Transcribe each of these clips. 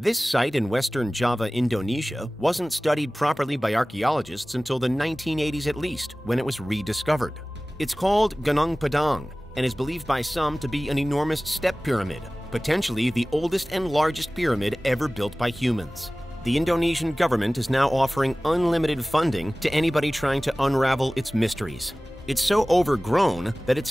This site in western Java, Indonesia, wasn't studied properly by archaeologists until the 1980s at least, when it was rediscovered. It's called Gunung Padang and is believed by some to be an enormous step pyramid, potentially the oldest and largest pyramid ever built by humans. The Indonesian government is now offering unlimited funding to anybody trying to unravel its mysteries. It's so overgrown that it's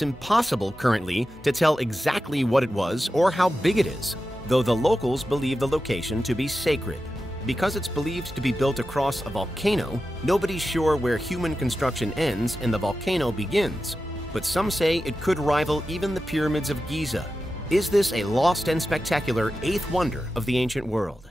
impossible currently to tell exactly what it was or how big it is, though the locals believe the location to be sacred. Because it's believed to be built across a volcano, nobody's sure where human construction ends and the volcano begins, but some say it could rival even the pyramids of Giza. Is this a lost and spectacular eighth wonder of the ancient world?